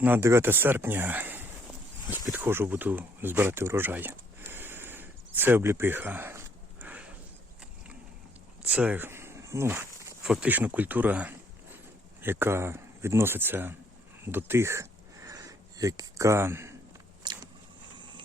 На 9 серпня ось підходжу, буду збирати врожай. Це обліпиха. Це ну, фактично культура, яка відноситься до тих, яка,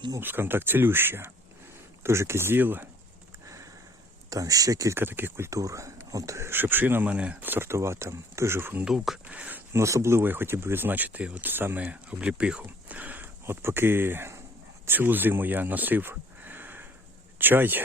ну, скажімо так, цілюща. Той же кизіл, там ще кілька таких культур. От шипшина в мене сортова, там той же фундук. Ну, особливо я хотів би відзначити от саме обліпиху. От поки цілу зиму я носив чай,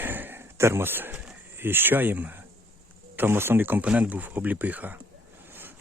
термос із чаєм, там основний компонент був обліпиха.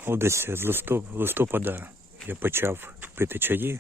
От десь з листопада я почав пити чаї,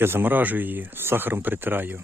я заморажую її, сахаром перетираю.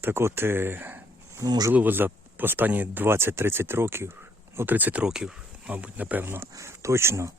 Так от, е, ну, можливо, за останні 20-30 років, ну 30 років, мабуть, напевно, точно,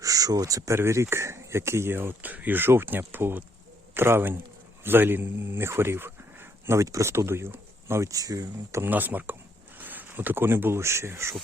що це перший рік, який я от із жовтня по травень взагалі не хворів, навіть простудою, навіть е, там насмарком. Ну такого не було ще, щоб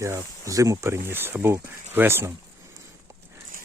я зиму переніс або весну.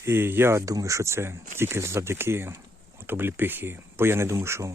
І я думаю, що це тільки завдяки от обліпихи, бо я не думаю, що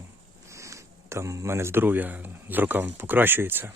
там в мене здоров'я з роками покращується.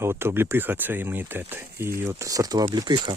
А от обліпиха це імунітет. І от сортова обліпиха,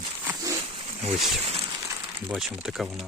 ось бачимо, така вона.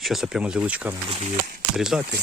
Зараз я прямо з гілочками буду її зрізати.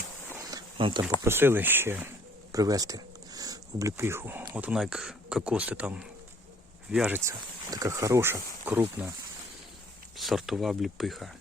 Нам там попросили ще привезти обліпиху. От вона як кокоси там в'яжеться. Така хороша, крупна, сортова обліпиха.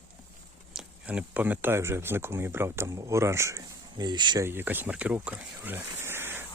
Я не пам'ятаю вже, знайомий брав там оранж і ще якась маркировка. Я вже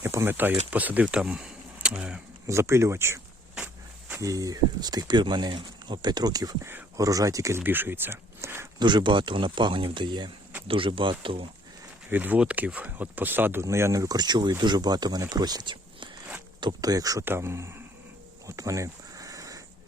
не пам'ятаю, От посадив там е, запилювач. І з тих пір в мене ну, 5 років урожай тільки збільшується. Дуже багато вона пагонів дає, дуже багато відводків від посаду, але я не викорчовую, дуже багато мене просять. Тобто, якщо там, от мене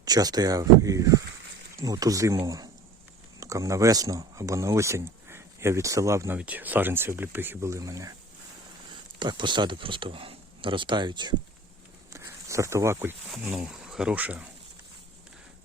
часто я і, ну, ту зиму там, на весну або на осінь я відсилав навіть саджанці обліпихи були в мене. Так посади просто наростають. Сортова ну, хороша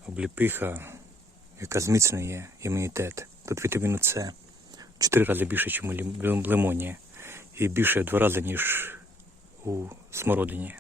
обліпиха, яка зміцнює імунітет. Тут вітаміну С в 4 рази більше, ніж у лимоні. І більше в 2 рази, ніж у смородині.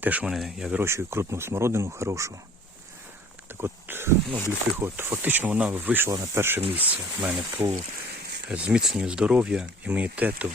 Теж в мене я вирощую крупну смородину хорошу. Так от, ну, обліпиха, от, фактично вона вийшла на перше місце в мене по зміцненню здоров'я, імунітету.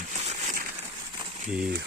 І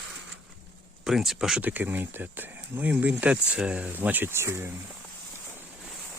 принципі, що таке імунітет? Ну, імунітет це значить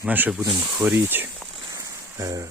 менше будемо хворіти. Е,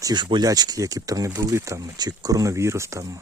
ті ж болячки, які б там не були, там, чи коронавірус, там,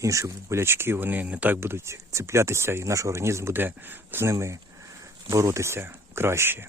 інші болячки, вони не так будуть ціплятися, і наш організм буде з ними боротися краще.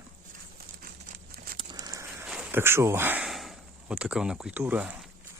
Так що, от така вона культура.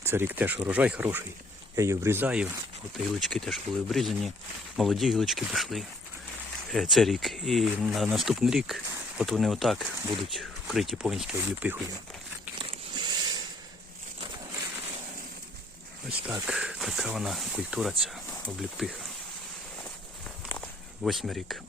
Це рік теж урожай хороший. Я її обрізаю. От гілочки теж були обрізані, молоді гілочки пішли. Е, Це рік. І на наступний рік от вони отак будуть вкриті повністю обліпихою. Ось так. Така вона культура ця обліпиха. Восьмий рік.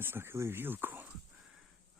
Ось нахилив гілку, а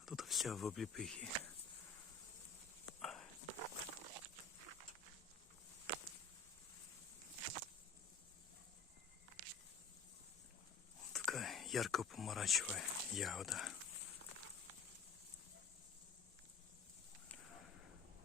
тут вся в обліпихі. Така ярко-помаранчева ягода.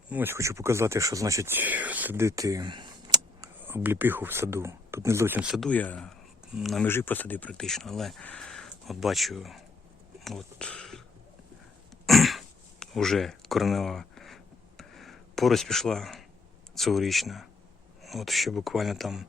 Ну, ось хочу показати, що значить садити обліпиху в саду. Тут не зовсім саду, я на межі посадив практично, але от бачу, от вже коренева порость пішла цьогорічна. От ще буквально там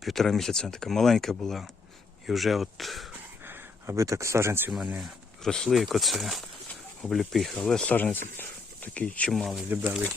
півтора місяця така маленька була. І вже от, аби так саджанці в мене росли, як оце обліпиха, але саджанець тут такий чималий, дебелий.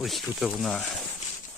Ось тут вона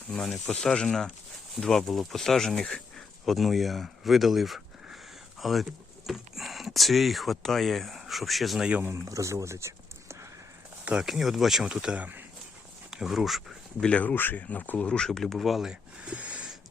в мене посаджена. Два було посаджених, одну я видалив. Але цієї вистачає, щоб ще знайомим розвозити. Так, і от бачимо тут груш, біля груші, навколо груші облюбували.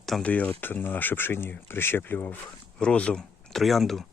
Там, де я от на шипшині прищеплював розу, троянду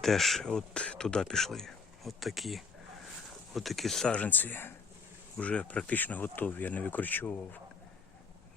теж от туди пішли. От такі, от такі саженці вже практично готові, я не викорчовував.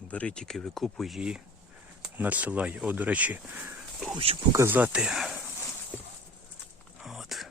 Бери тільки викупуй і надсилай. О, до речі, хочу показати. От.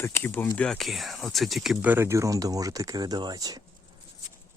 Такі бомбяки. Оце тільки Бередіронда може таке видавати.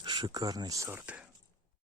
Шикарний сорт.